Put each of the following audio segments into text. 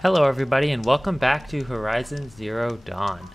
Hello everybody and welcome back to Horizon Zero Dawn.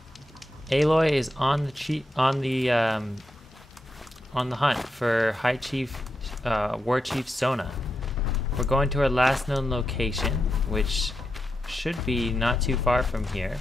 Aloy is on the on the um, on the hunt for High Chief uh, War Chief Sona. We're going to our last known location, which should be not too far from here,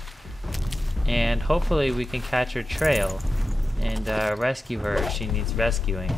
and hopefully we can catch her trail and uh, rescue her if she needs rescuing.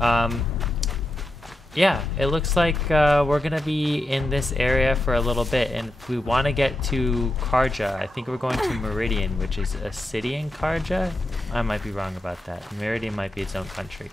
Um, yeah, it looks like uh, we're gonna be in this area for a little bit, and if we want to get to Carja. I think we're going to Meridian, which is a city in Carja. I might be wrong about that. Meridian might be its own country,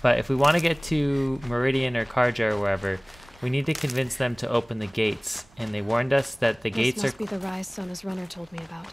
but if we want to get to Meridian or Carja or wherever, we need to convince them to open the gates. And they warned us that the This gates must are be the rise Sona's runner told me about.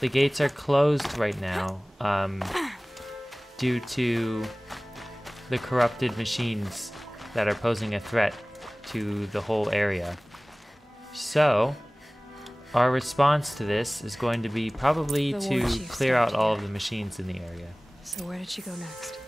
the gates are closed right now um, due to the corrupted machines that are posing a threat to the whole area. So, our response to this is going to be probably The to clear out all of the machines in the area. So where did she go next?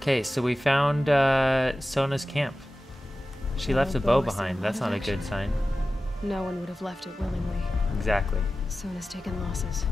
Okay, so we found uh, Sona's camp. She Oh, left a bow was there a behind. That's not a good sign. No one would have left it willingly. Exactly. Sona's taken losses.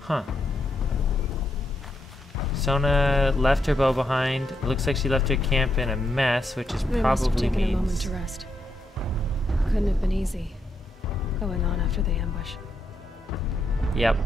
Huh. Sona left her bow behind. It looks like she left her camp in a mess, which is They must have probably a moment to rest. Couldn't have been easy. Going on after the ambush. Yep.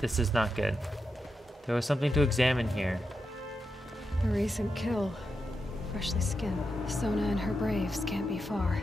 This is not good. There was something to examine here. A recent kill. Freshly skinned. Sona and her braves can't be far.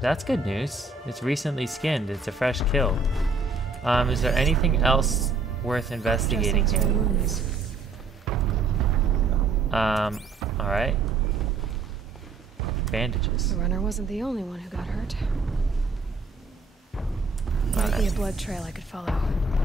That's good news. It's recently skinned. It's a fresh kill. Um, is there anything else worth investigating here? Um, alright. Bandages. The runner wasn't the only one who got hurt. Might be a blood trail I could follow.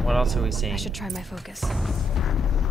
What else are we seeing? I should try my focus.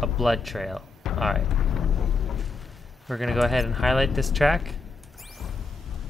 A blood trail. Alright. We're gonna go ahead and highlight this track.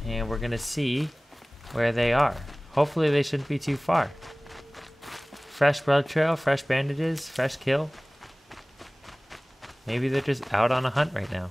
And we're gonna see where they are. Hopefully they shouldn't be too far. Fresh blood trail, fresh bandages, fresh kill. Maybe they're just out on a hunt right now.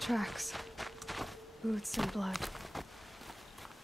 Tracks. Boots and blood.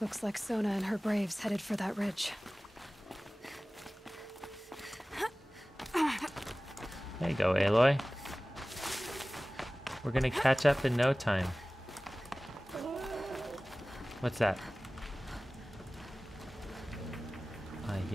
Looks like Sona and her braves headed for that ridge. There you go, Aloy. We're gonna catch up in no time. What's that?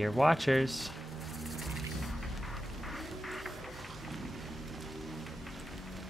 Hear watchers.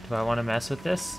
Do I want to mess with this?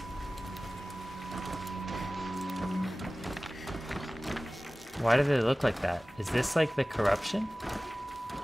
Why do they look like that? Is this like the corruption?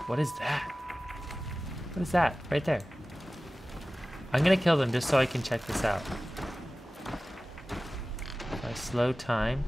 What is that? What is that? Right there. I'm gonna kill them just so I can check this out. I slow time.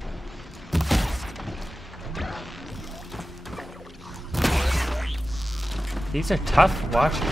These are tough watchers.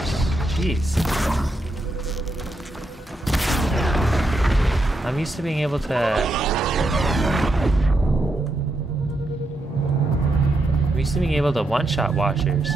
Jeez. I'm used to being able to... I'm used to being able to one-shot watchers.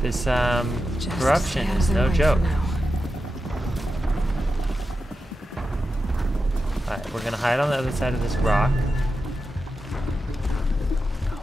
This, um, Just corruption is no their way for joke. Alright, we're gonna hide on the other side of this rock.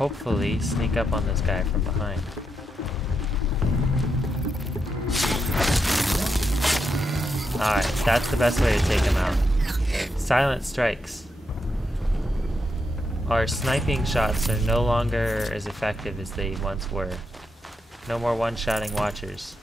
Hopefully sneak up on this guy from behind. Alright, that's the best way to take him out. Silent strikes. Our sniping shots are no longer as effective as they once were. No more one-shotting watchers.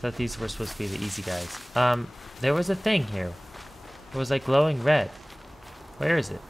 Thought these were supposed to be the easy guys. Um, there was a thing here. It was like glowing red. Where is it?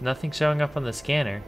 Nothing showing up on the scanner.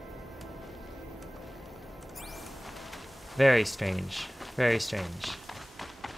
Very strange. Very strange.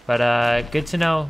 But uh good to know.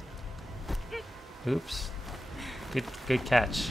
Oops. Good good catch.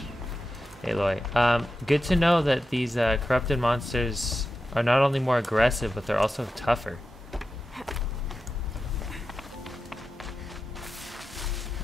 Aloy. Um good to know that these uh, corrupted monsters are not only more aggressive but they're also tougher.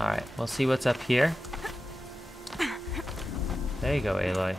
Alright, we'll see what's up here. There you go, Aloy.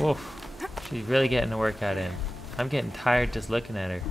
Oof. She's really getting a workout in. I'm getting tired just looking at her.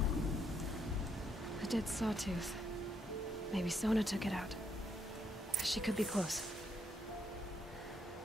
A dead sawtooth. Maybe Sona took it out. She could be close.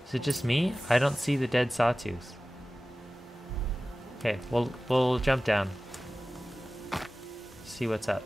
Is it just me? I don't see the dead sawtooth. Okay, we'll we'll jump down. See what's up.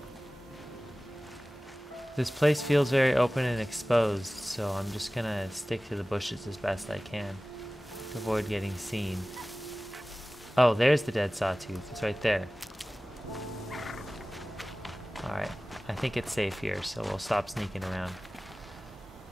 This place feels very open and exposed, so I'm just gonna stick to the bushes as best I can to avoid getting seen. Oh, there's the dead sawtooth. It's right there. Alright, I think it's safe here, so we'll stop sneaking around.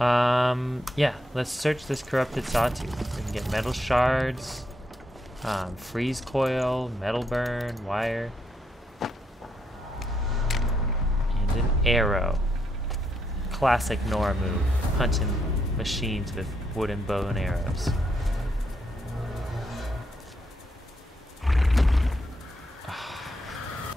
Um, yeah, let's search this corrupted sawtooth. We can get metal shards, um, freeze coil, metal burn, wire, and an arrow. Classic Nora move, hunting machines with wooden bow and arrows.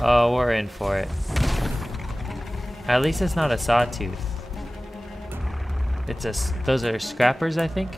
Oh, we're in for it. At least it's not a sawtooth. It's a. Those are scrappers, I think.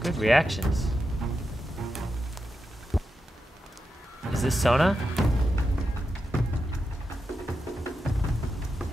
Good reactions. Is this Sona?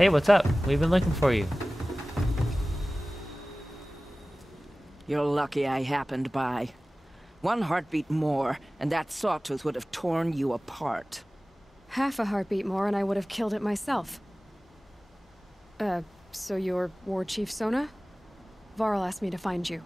Hey, what's up? We've been looking for you. You're lucky I happened by. One heartbeat more, and that sawtooth would have torn you apart. Half a heartbeat more and I would have killed it myself. Uh, so you're War Chief Sona? Varl asked me to find you.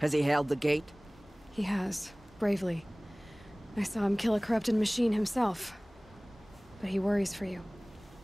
Has he held the gate? He has, bravely. I saw him kill a corrupted machine himself. But he worries for you.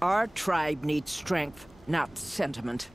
Our tribe needs strength, not sentiment.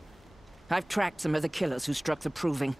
I've tracked some of the killers who struck the Proving.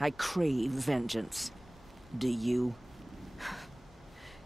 I crave vengeance. Do you?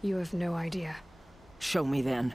You have no idea. Show me then.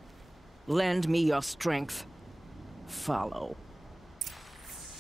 Lend me your strength. Follow.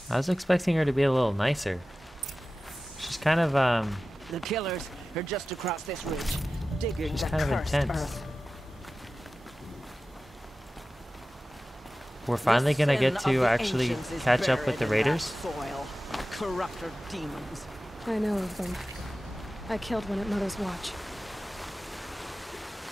I was expecting her to be a little nicer. She's kind of, um... The killers are just across this ridge, digging She's the kind of cursed intense. earth. We're finally gonna get to actually catch up with the raiders. Soil. Corrupter demons. I know of them. I killed one at Mother's Watch.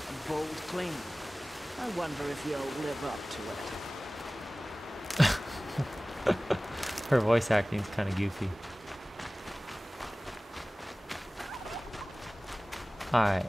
A bold claim. I wonder if you'll live up to it. Her voice acting's kind of goofy. Alright.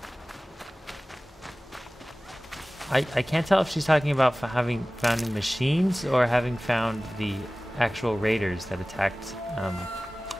I, I can't tell if she's talking about having found machines or having found the actual raiders that attacked um,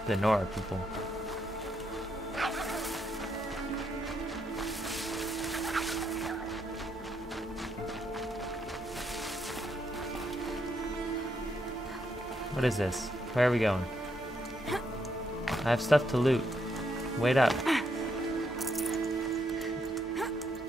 the Nora people. What is this? Where are we going? I have stuff to loot. Wait up.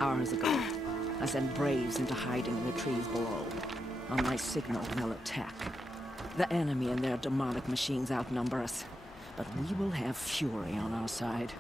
Hours ago, I sent Braves into hiding in the trees below. On my signal, they'll attack. The enemy and their demonic machines outnumber us. But we will have fury on our side.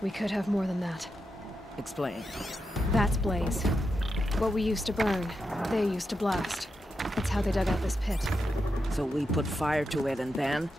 We could have more than that. Explain. That's Blaze. What we used to burn, they used to blast. That's how they dug out this pit. So we put fire to it and then...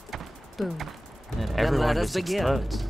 Boom. And everyone let us just begin. explodes.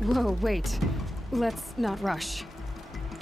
Whoa, wait. Let's not rush.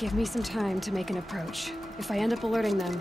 Give me some time to make an approach. If I end up alerting them,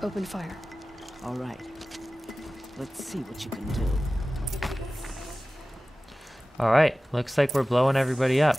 open fire. All right. Let's see what you can do. Alright, looks like we're blowing everybody up.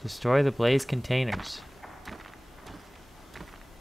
Destroy the blaze containers.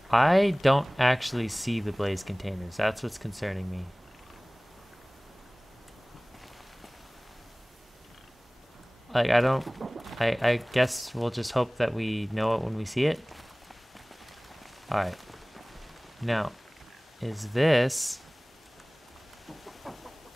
I don't actually see the blaze containers. That's what's concerning me. Like, I don't... I, I guess we'll just hope that we know it when we see it. Alright. Now, is this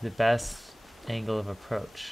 the best angle of approach?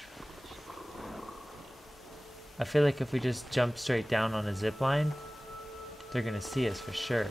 I feel like if we just jump straight down on a zip line, they're gonna see us for sure.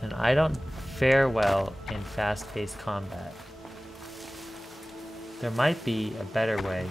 And I don't fare well in fast-paced combat. There might be a better way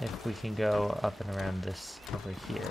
if we can go up and around this over here.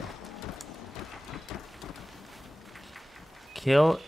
Kill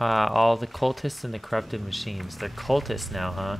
Uh, all the cultists and the corrupted machines. They're cultists now, huh?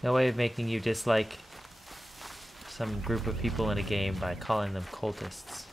No way of making you dislike some group of people in a game by calling them cultists.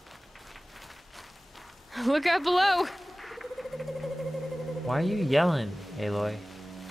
Look out below! Why are you yelling, Aloy?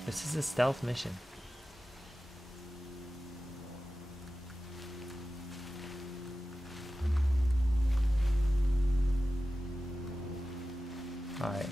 This is a stealth mission. Alright.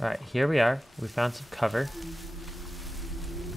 Alright, here we are. We found some cover.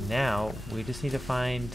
Now, we just need to find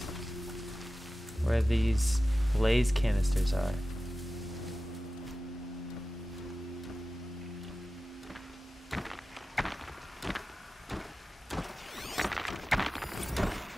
where these blaze canisters are.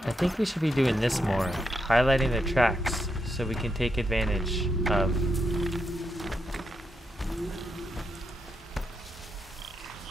I think we should be doing this more, highlighting the tracks so we can take advantage of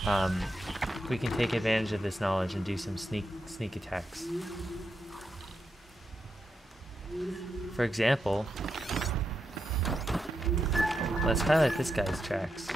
um, we can take advantage of this knowledge and do some sneak sneak attacks. For example, let's highlight this guy's tracks.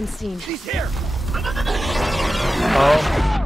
Been seen. He's here! Oh.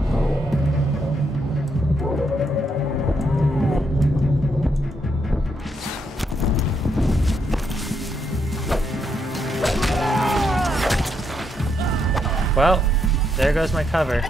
Well, there goes my cover.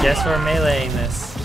Guess we're meleeing this.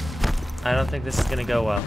I don't think this is gonna go well.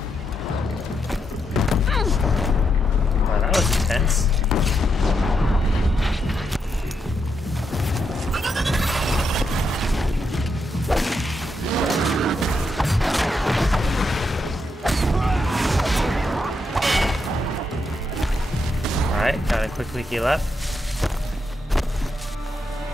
Wow, that was intense. Heal up.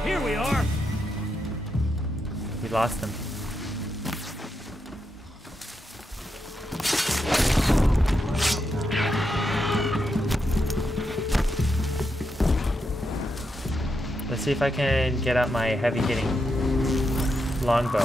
Here we are! We lost him. Let's see if I can get out my heavy hitting longbow.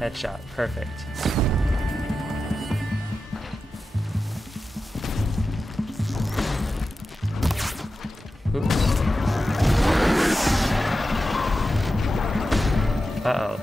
Headshot, perfect.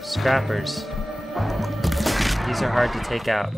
Scrappers. These are hard to take out.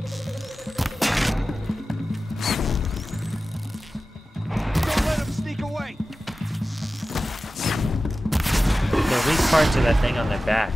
Don't let him sneak away! The weak parts of that thing on their back.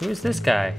Who is this guy?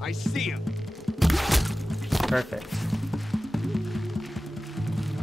I see him! Perfect.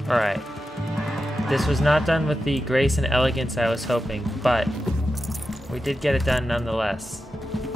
Alright. This was not done with the grace and elegance I was hoping, but we did get it done nonetheless.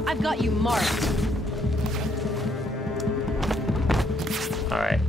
I've got you marked. Alright.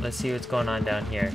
Let's see what's going on down here.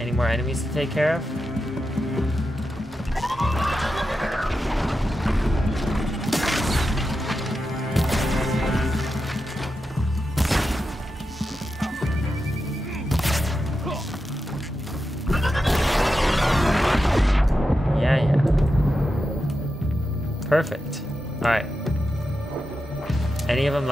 Any more enemies to take care of?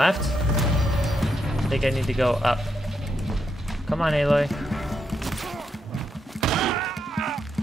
Left? I think I need to go up. Come on, Aloy.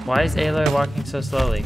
Why is Aloy walking so slowly?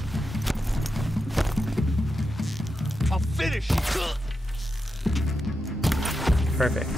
I'll finish you! Perfect.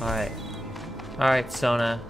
Alright. Alright, Sona.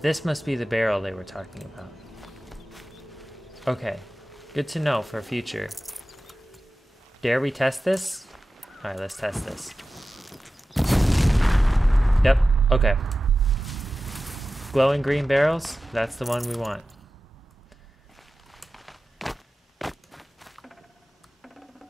This must be the barrel they were talking about. Okay. Good to know for future. Dare we test this? Alright, let's test this. Yep, okay. Glowing green barrels? That's the one we want.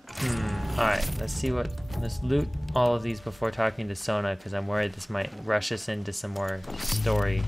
Hmm, alright, let's see what. Let's loot all of these before talking to Sona because I'm worried this might rush us into some more story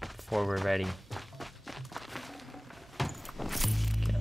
before we're ready.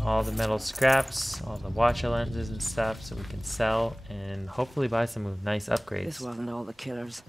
All the metal scraps, all the watcher lenses and stuff, so we can sell and hopefully buy some nice upgrades. This wasn't all the killers.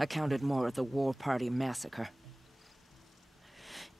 I counted more at the War Party massacre.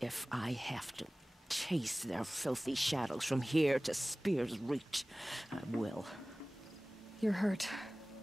If I have to chase their filthy shadows from here to Spear's Reach, I will. You're hurt.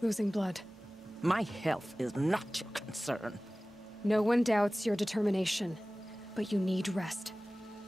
Losing blood. My health is not your concern. No one doubts your determination, but you need rest.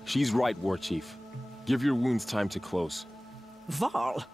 She's right, War Chief. Give your wounds time to close. Varl,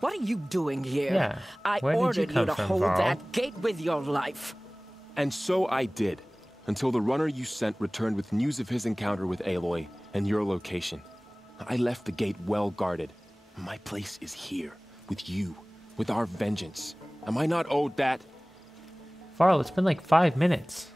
what are you doing here? Yeah, I where did you ordered come to from, hold Varl? that gate with your life. And so I did, until the runner you sent returned with news of his encounter with Aloy and your location. I left the gate well guarded. My place is here, with you, with our vengeance. Am I not owed that? Varl, it's been like five minutes.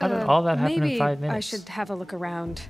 How did Uh, all that happen maybe in five minutes? I should have a look around,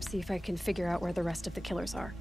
see if I can figure out where the rest of the killers are.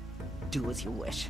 Do as you wish.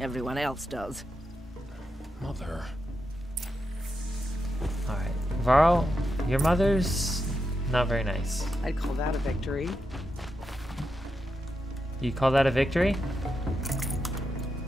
Everyone else does. Mother. Alright. Varl, your mother's not very nice. I'd call that a victory. You call that a victory?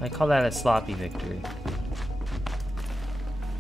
I call that a sloppy victory.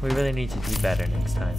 We really need to do better next time.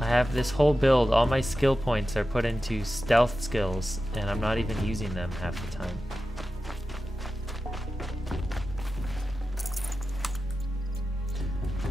I have this whole build, all my skill points are put into stealth skills, and I'm not even using them half the time.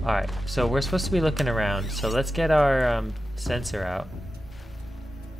Alright, so we're supposed to be looking around, so let's get our um, sensor out.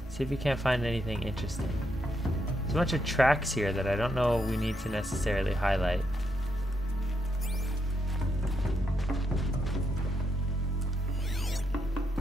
See if we can't find anything interesting. There's a bunch of tracks here that I don't know we need to necessarily highlight.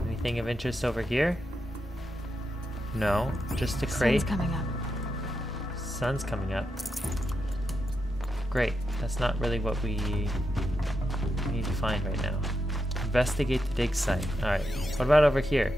Anything of interest over here? No, just a crate. Sun's coming up. Sun's coming up. Great. That's not really what we need to find right now. Investigate the dig site. Alright. What about over here?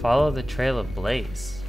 Follow the trail of Blaze.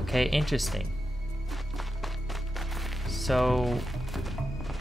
Okay, interesting. So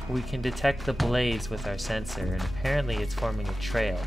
we can detect the blaze with our sensor, and apparently it's forming a trail.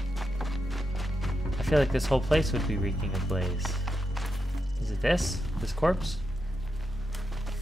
I feel like this whole place would be reeking of blaze. Is it this? This corpse?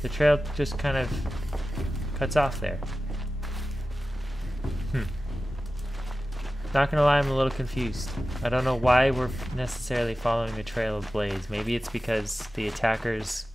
The trail just kind of cuts off there. Hmm. Not gonna lie, I'm a little confused. I don't know why we're necessarily following the trail of blaze. Maybe it's because the attackers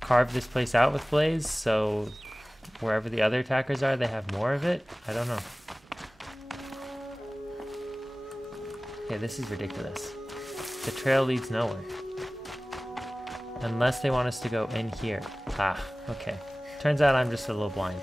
carved this place out with blaze, so wherever the other attackers are, they have more of it? I don't know. Okay, this is ridiculous. The trail leads nowhere. Unless they want us to go in here. Ah, okay. Turns out I'm just a little blind.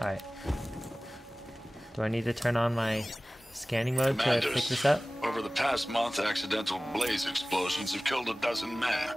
Alright. Do I need to turn on my scanning mode to pick this up? over the past month, accidental blaze explosions have killed a dozen men.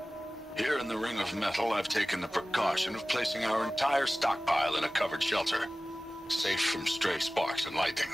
Here in the Ring of Metal, I've taken the precaution of placing our entire stockpile in a covered shelter, safe from stray sparks and lightning.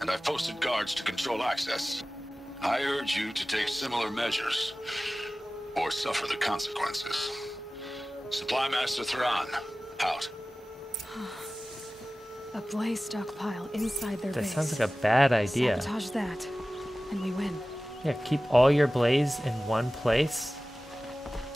And I've posted guards to control access. I urge you to take similar measures, or suffer the consequences. Supply Master Thrawn, out. A blaze stockpile inside their That base. sounds like a bad idea. Sabotage that, and we win. Yeah, keep all your blaze in one place.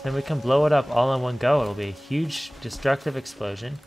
Then we can blow it up all in one go. It'll be a huge destructive explosion.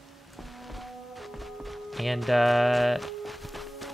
And, uh,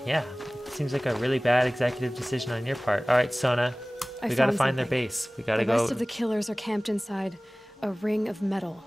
yeah, seems like a really bad executive decision on your part. All right, Sona, I we gotta found find their base. We gotta the go. rest of the killers are camped inside a ring of metal.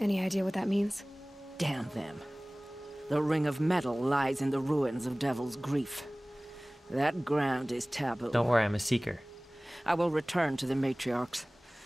Any idea what that means? Damn them. The Ring of Metal lies in the ruins of Devil's Grief. That ground is taboo. Don't worry, I'm a seeker. I will return to the matriarchs.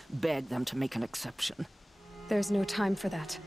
Beg them to make an exception. There's no time for that.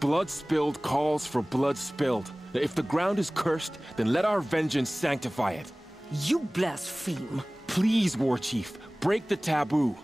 Blood spilled calls for blood spilled. If the ground is cursed, then let our vengeance sanctify it. You blaspheme! Please, War Chief, break the taboo.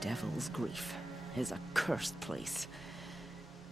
Devil's Grief is a cursed place.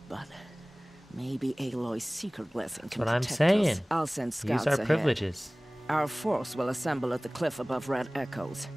But maybe Aloy's secret blessing can what I'm protect saying. us. I'll send scouts Use our ahead. privileges. Our force will assemble at the cliff above Red Echoes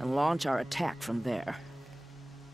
and launch our attack from there.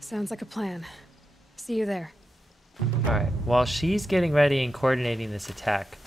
Sounds like a plan. See you there. All right. While she's getting ready and coordinating this attack,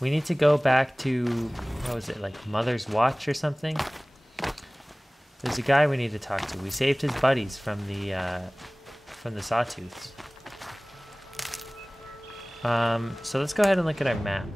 we need to go back to, what was it, like Mother's Watch or something? There's a guy we need to talk to. We saved his buddies from the, uh, from the Sawtooths. Um, so let's go ahead and look at our map.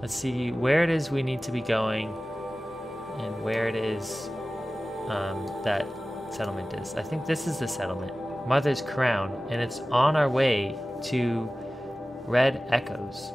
Let's see where it is we need to be going and where it is um, that settlement is. I think this is the settlement, Mother's Crown, and it's on our way to Red Echoes.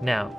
Now,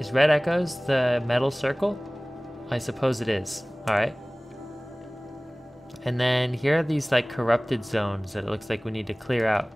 is Red Echoes the metal circle? I suppose it is. Alright. And then here are these like corrupted zones that it looks like we need to clear out.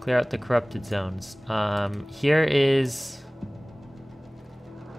Clear out the corrupted zones. Um, here is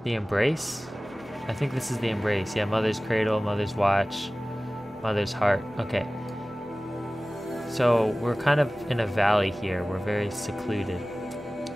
the Embrace. I think this is the Embrace. Yeah, Mother's Cradle, Mother's Watch, Mother's Heart. Okay. So we're kind of in a valley here. We're very secluded.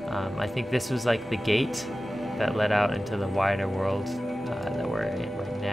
Um, I think this was like the gate that led out into the wider world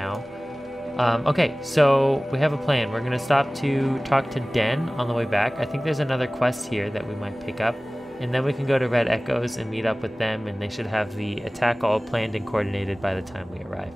now. Um, okay, so we have a plan. We're going to stop to talk to Den on the way back. I think there's another quest here that we might pick up. And then we can go to Red Echoes and meet up with them, and they should have the attack all planned and coordinated by the time we arrive.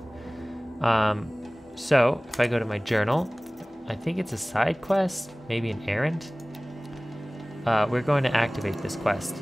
Um, so, if I go to my journal, I think it's a side quest, maybe an errand. Uh, we're going to activate this quest.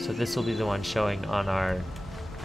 So this will be the one showing on our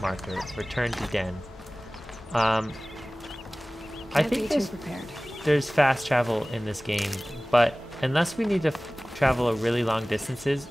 marker. Return to Den. Um, I think there's, prepared. there's fast travel in this game, but unless we need to f- travel a really long distances,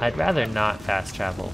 I'd rather not fast travel.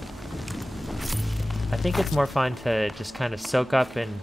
I think it's more fun to just kind of soak up and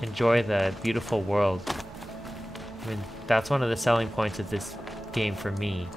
enjoy the beautiful world. I mean, that's one of the selling points of this game for me,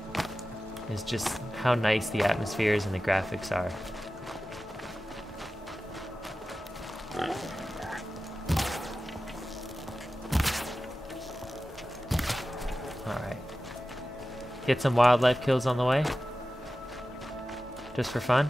is just how nice the atmospheres and the graphics are. Get some wildlife kills on the way. Just for fun.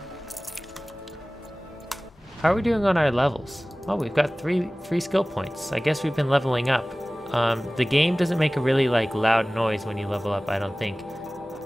How are we doing on our levels? Oh, we've got three three skill points. I guess we've been leveling up. Um, the game doesn't make a really like loud noise when you level up, I don't think.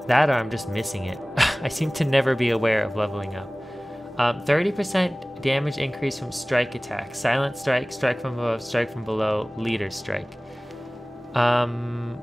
That or I'm just missing it. I seem to never be aware of leveling up. 30% um, damage increase from strike attack. Silent strike, strike from above, strike from below, leader strike. Um,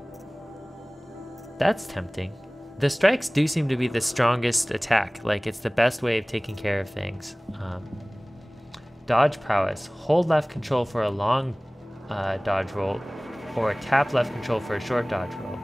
that's tempting. The strikes do seem to be the strongest attack. Like, it's the best way of taking care of things. Um, dodge prowess. Hold left control for a long uh, dodge roll, or tap left control for a short dodge roll.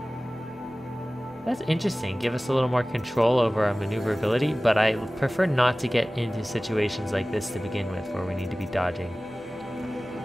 That's interesting. Give us a little more control over our maneuverability, but I prefer not to get into situations like this to begin with, where we need to be dodging.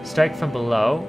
Strike from below.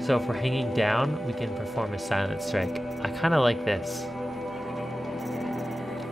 So if we're hanging down, we can perform a silent strike. I kind of like this.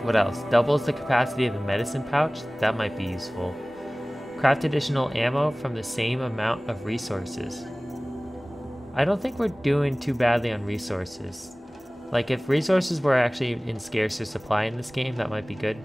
What else? Doubles the capacity of the medicine pouch? That might be useful. Craft additional ammo from the same amount of resources. I don't think we're doing too badly on resources. Like, if resources were actually in scarcer supply in this game, that might be good.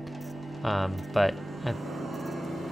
Um, but uh,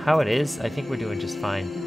how it is, I think we're doing just fine.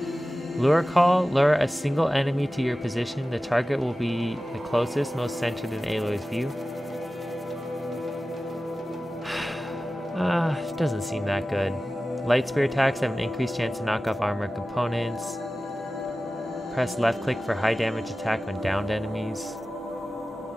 Lure call, lure a single enemy to your position. The target will be the closest, most centered in Aloy's view. Ah, uh, doesn't seem that good. Light spear attacks have an increased chance to knock off armor components. Press left click for high damage attack on downed enemies.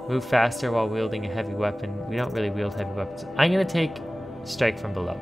Move faster while wielding a heavy weapon. We don't really wield heavy weapons. I'm to take strike from below.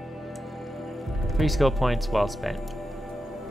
Three skill points well spent.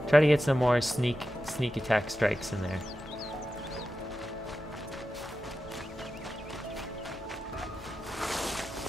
Try to get some more sneak sneak attack strikes in there.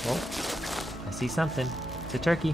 Oh, I see something. It's a turkey.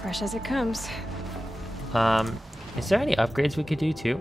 Fresh as it comes. Um, is there any upgrades we could do too?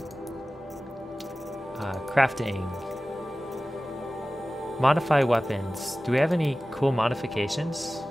Uh, crafting. Modify weapons. Do we have any cool modifications?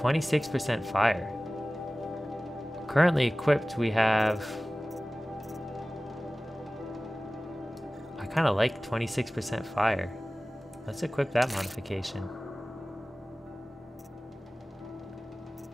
26% fire. Currently equipped, we have... I kind of like 26% fire. Let's equip that modification.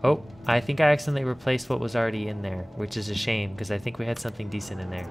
Oh, I think I accidentally replaced what was already in there, which is a shame, because I think we had something decent in there.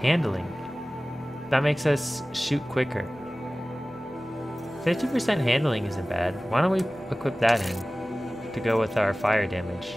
handling. That makes us shoot quicker. 50% handling isn't bad. Why don't we equip that in to go with our fire damage?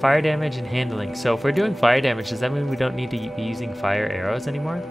Fire damage and handling. So if we're doing fire damage, does that mean we don't need to be using fire arrows anymore?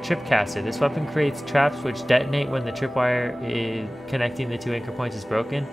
Tripcaster. This weapon creates traps which detonate when the tripwire connecting the two anchor points is broken.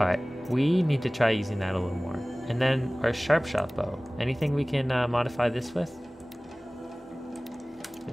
Alright, we need to try using that a little more. And then our sharp shot bow. Anything we can uh, modify this with?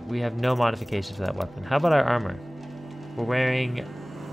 We have no modifications for that weapon. How about our armor? We're wearing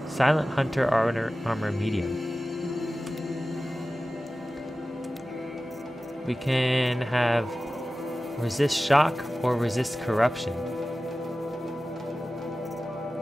Silent Hunter armor, armor medium. We can have resist shock or resist corruption.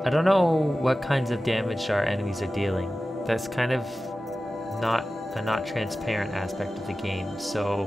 I don't know what kinds of damage our enemies are dealing. That's kind of not a not transparent aspect of the game, so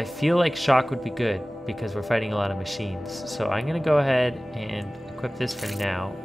I feel like shock would be good because we're fighting a lot of machines. So I'm gonna go ahead and equip this for now.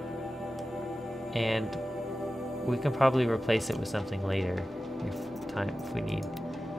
And we can probably replace it with something later if time if we need.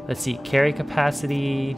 Let's see, carry capacity.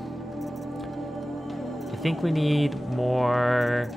I think we need more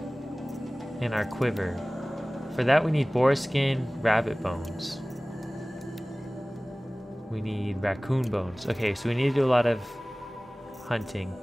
in our quiver. For that we need boar skin, rabbit bones. We need raccoon bones. Okay, so we need to do a lot of hunting.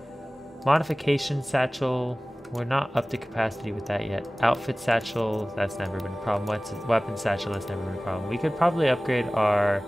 Modification satchel. We're not up to capacity with that yet. Outfit satchel, that's never been a problem. Weapon satchel, that's never been a problem. We could probably upgrade our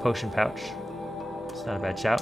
potion pouch. It's not a bad shout.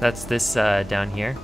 That's this uh, down here.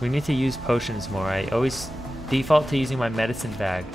We need to use potions more. I always default to using my medicine bag,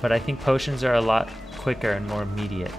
but I think potions are a lot quicker and more immediate.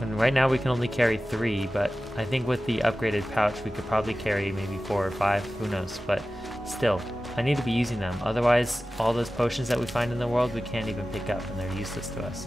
And right now we can only carry three, but I think with the upgraded pouch we could probably carry maybe four or five, who knows, but still, I need to be using them. Otherwise, all those potions that we find in the world we can't even pick up and they're useless to us.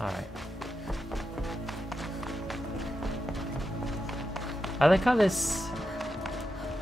Alright. I like how this...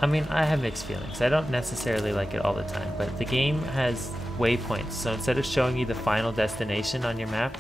I mean, I have mixed feelings. I don't necessarily like it all the time, but the game has waypoints. So instead of showing you the final destination on your map,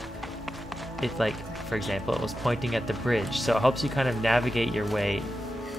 it's like, for example, it was pointing at the bridge. So it helps you kind of navigate your way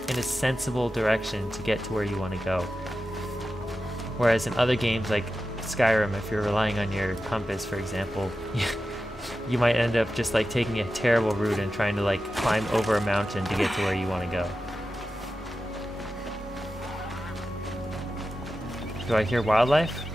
in a sensible direction to get to where you want to go. Whereas in other games like Skyrim, if you're relying on your compass, for example, you might end up just like taking a terrible route and trying to like climb over a mountain to get to where you want to go. Do I hear wildlife?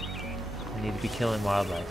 Need to be killing wildlife.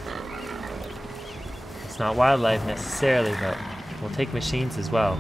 It's not wildlife necessarily, but we'll take machines as well.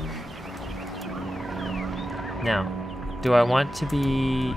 Now, do I want to be...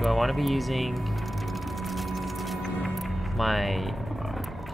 Do I want to be using my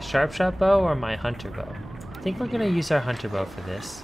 sharp shot bow or my hunter bow? I think we're going to use our hunter bow for this.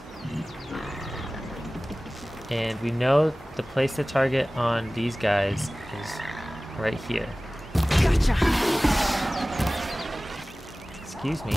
And we know the place to target on these guys is right here. Gotcha! Excuse me.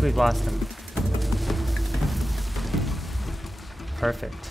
Think we've lost him. Perfect.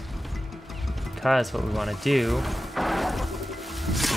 Because what we want to do, we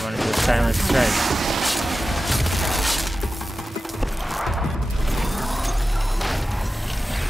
want to do a silent strike.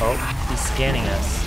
Oh, he's scanning us.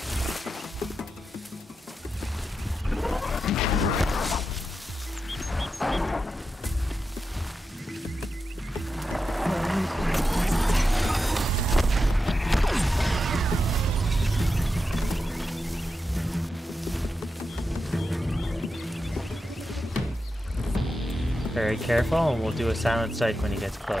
Very careful, and we'll do a silent strike when he gets close.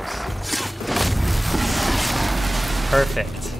Perfect.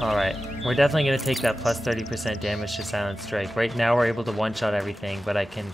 Alright, we're definitely going to take that plus 30% damage to silent strike. Right now we're able to one-shot everything, but I can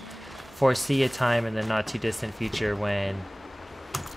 foresee a time in the not too distant future when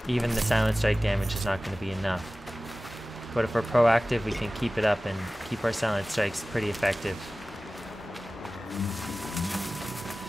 even the silent strike damage is not going to be enough. But if we're proactive, we can keep it up and keep our silent strikes pretty effective.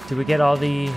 Do we get all the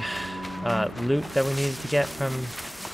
uh, loot that we needed to get from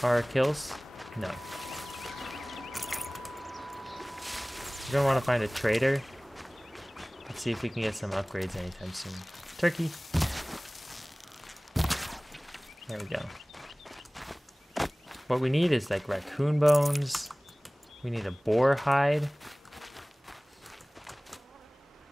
our kills? No. We're gonna want to find a trader. Let's see if we can get some upgrades anytime soon. Turkey. There we go. What we need is like raccoon bones. We need a boar hide.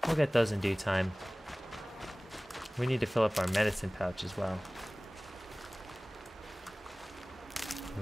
We'll get those in due time. We need to fill up our medicine pouch as well.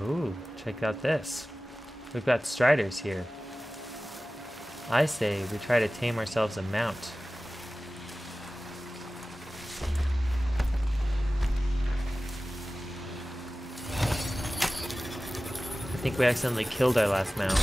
Ooh, check out this. We've got striders here. I say we try to tame ourselves a mount. I think we accidentally killed our last mount.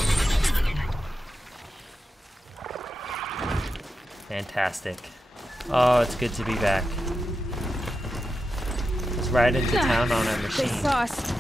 Fantastic. Oh, it's good to be back. Let's ride into town on our machine. They saw us.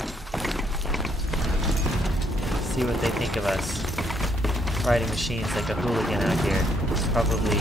See what they think of us. Riding machines like a hooligan out here. It's probably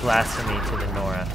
blasphemy to the Nora.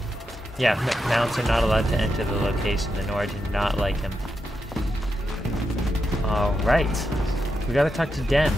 Yeah, mounts are not allowed to enter the location. The Nora did not like him. Alright. We gotta talk to Dem.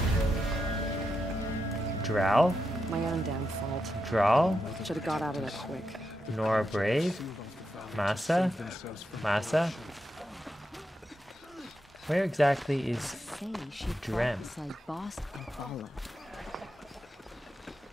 Drow? My own damn fault. Drow? Should have got out of that quick. Nora Brave? Massa? Massa? Where exactly is... Say she Drem. fought beside Boss and Vala.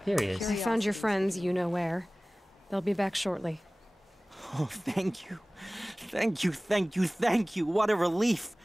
Here he is. I found your friends, you know where. They'll be back shortly. Oh, thank you. Thank you, thank you, thank you. What a relief.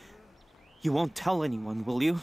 You won't tell anyone, will you?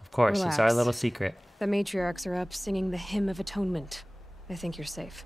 Of course, it's our little secret. The matriarchs are up singing the Hymn of Atonement. I think you're safe.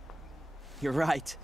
You're right.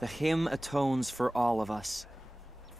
The hymn atones for all of us.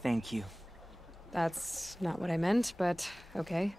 Thank you. That's not what I meant, but okay.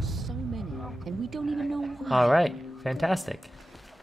So many, and we don't even know why. Alright, fantastic.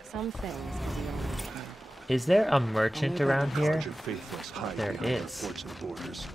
Some things can be overcome. Is there a merchant around here? faithless hide There beyond the is. fortunate borders.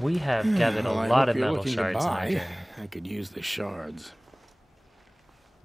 We have hmm. gathered a Well, I lot of metal shards. in our buy. journey. I could use the shards.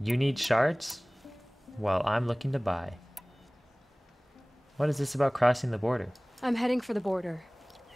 You need shards? Well, I'm looking to buy. What is this about crossing the border? I'm heading for the border.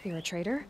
You're a trader?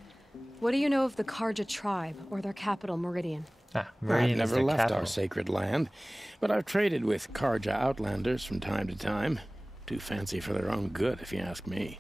What do you know of the Carja tribe or their capital, Meridian? Ah, I've never left capital. our sacred land, but I've traded with Carja outlanders from time to time. Too fancy for their own good, if you ask me.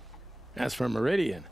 As for Meridian,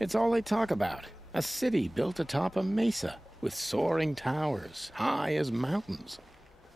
it's all they talk about. A city built atop a mesa, with soaring towers, high as mountains.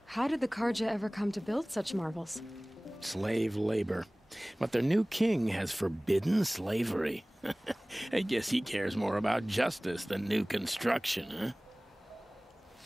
How did the Carja ever come to build such marvels? Slave labor. But their new king has forbidden slavery. I guess he cares more about justice than new construction, huh?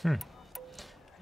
Hmm.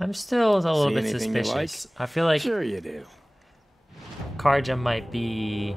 I'm still a little See bit anything you like? suspicious. I feel like Sure you do. Carja might be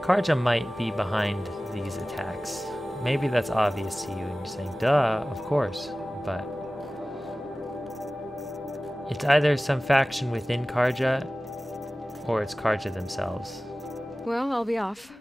Carja might be behind these attacks. Maybe that's obvious to you and you're saying, duh, of course. But it's either some faction within Carja or it's Carja themselves. Well, I'll be off.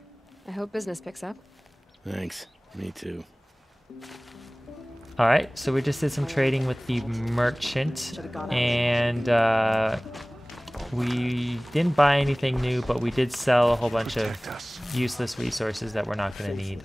I hope business picks up. Thanks. Me too. Alright, so we just did some trading with the merchant and uh, we didn't buy anything new, but we did sell a whole bunch of useless resources that we're not going to need.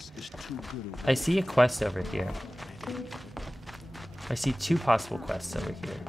I see a quest over here. I see two possible quests over here.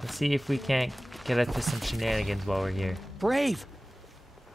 Let's see if we can't get up to some shenanigans while we're here. Brave!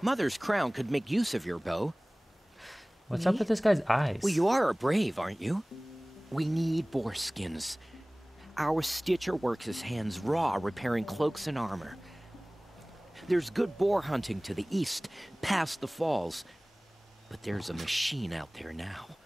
Mother's crown could make use of your bow. What's up with this guy's eyes? Well, you are a brave, aren't you? We need boar skins. Our stitcher works his hands raw repairing cloaks and armor. There's good boar hunting to the east, past the falls. But there's a machine out there now.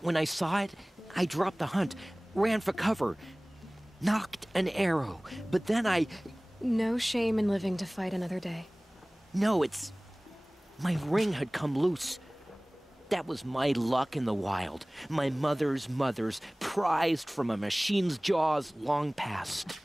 When I saw it, I dropped the hunt, ran for cover, nocked an arrow, but then I. No shame in living to fight another day. No, it's. My ring had come loose. That was my luck in the wild. My mother's mother's, prized from a machine's jaws long past.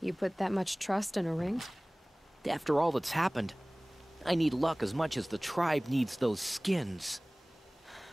You put that much trust in a ring? After all that's happened, I need luck as much as the tribe needs those skins.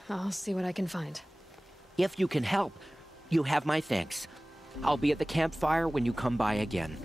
I'll see what I can find. If you can help, you have my thanks. I'll be at the campfire when you come by again.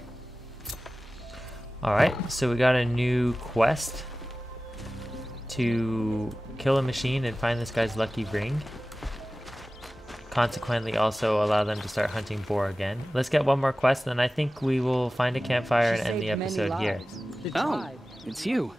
Alright, so we got a new quest to kill a machine and find this guy's lucky ring. Consequently, also allow them to start hunting boar again. Let's get one more quest, and I think we will find a campfire and end the episode here. Oh, it's you.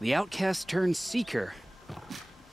The outcast turned seeker.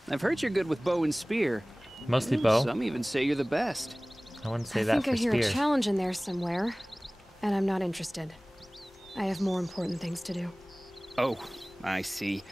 I've heard you're good with bow and spear. Mostly hmm, bow. Some even say you're the best. I wouldn't say I that think for I hear spear. a challenge in there somewhere, and I'm not interested. I have more important things to do. Oh, I see.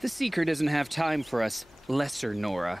The Seeker doesn't have time for us lesser Nora.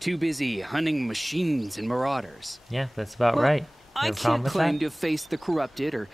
Too busy hunting machines and marauders. Yeah, that's about Well, right. I have a problem can't claim that? to have faced the corrupted or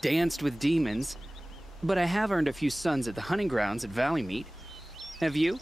danced with demons, but I have earned a few suns at the hunting grounds at Valley Meet. Have you?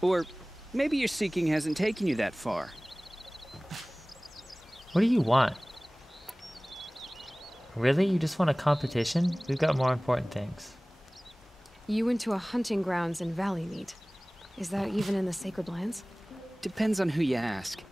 Or maybe your seeking hasn't taken you that far. What do you want? Really? You just want a competition? We've got more important things. You went to a hunting grounds in Valley Meet. Is that even in the Sacred Lands? Depends on who you ask.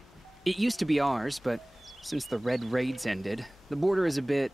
It used to be ours, but since the Red Raids ended, the border is a bit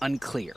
unclear.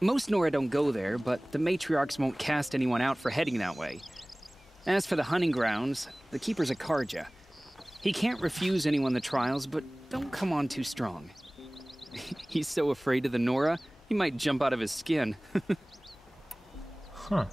Most Nora don't go there, but the matriarchs won't cast anyone out for heading that way. As for the hunting grounds, the keeper's a Carja. He can't refuse anyone the trials, but don't come on too strong. He's so afraid of the Nora, he might jump out of his skin. Huh.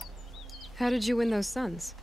How did you win those suns?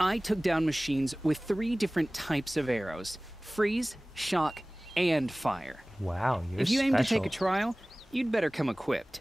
I took down machines with three different types of arrows freeze, shock, and fire. Wow, you're if you aim to take a trial, you'd better come equipped.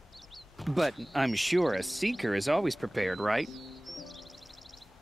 But I'm sure a seeker is always prepared, right?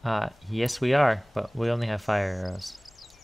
Uh, yes we are, but we only have fire arrows.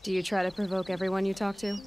Do you try to provoke everyone you talk to?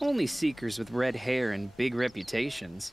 Only seekers with red hair and big reputations.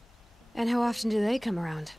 And how often do they come around?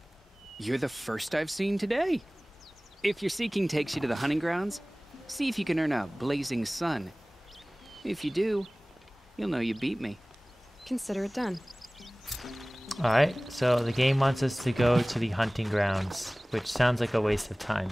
You're the first I've seen today. If your seeking takes you to the hunting grounds, see if you can earn a blazing sun. If you do, you'll know you beat me. Consider it done. Alright, so the game wants us to go to the hunting grounds, which sounds like a waste of time.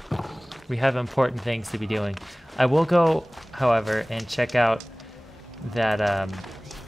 We have important things to be doing. I will go, however, and check out that um,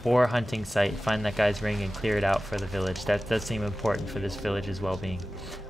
boar hunting site, find that guy's ring and clear it out for the village. That does seem important for this village's well-being.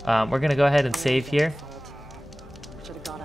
Um, we're going to go ahead and save here.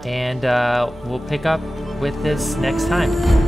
And uh, we'll pick up with this next time.